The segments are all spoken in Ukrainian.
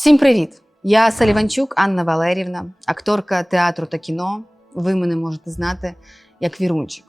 Всім привіт! Я Саліванчук Анна Валерівна, акторка театру та кіно. Ви мене можете знати як Вірунчик.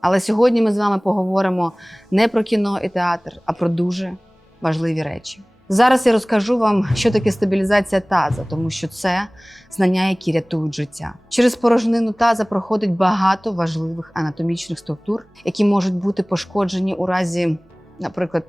Але сьогодні ми з вами поговоримо не про кіно і театр, а про дуже важливі речі. Зараз я розкажу вам, що таке стабілізація таза, тому що це знання, які рятують життя. Через порожнину таза проходить багато важливих анатомічних структур, які можуть бути пошкоджені у разі, наприклад,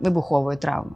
вибухової травми.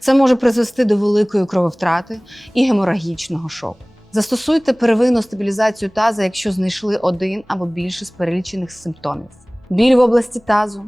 Це може призвести до великої крововтрати і геморагічного шоку. Застосуйте первинну стабілізацію таза, якщо знайшли один або більше з перелічених симптомів: біль в області тазу,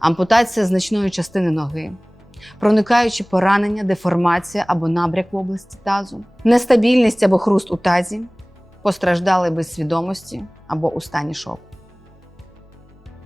ампутація значної частини ноги, проникаючі поранення, деформація або набряк в області тазу, нестабільність або хруст у тазі, постраждали без свідомості або у стані шоку.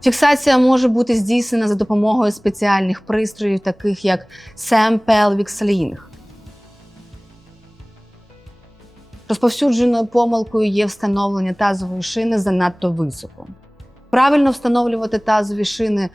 Фіксація може бути здійснена за допомогою спеціальних пристроїв, таких як SAM Pelvic Sling. Розповсюдженою помилкою є встановлення тазової шини занадто високо. Правильно встановлювати тазові шини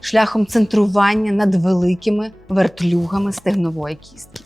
шляхом центрування над великими вертлюгами стегнової кістки.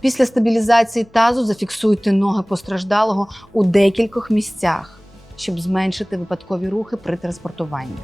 Після стабілізації тазу зафіксуйте ноги постраждалого у декількох місцях, щоб зменшити випадкові рухи при транспортуванні.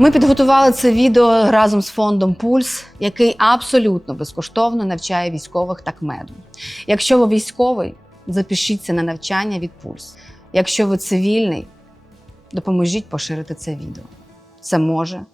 Ми підготували це відео разом з фондом Пульс, який абсолютно безкоштовно навчає військових такмеду. Якщо ви військовий, запишіться на навчання від Пульс. Якщо ви цивільний, допоможіть поширити це відео. Це може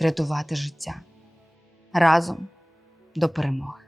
врятувати життя. Разом до перемоги.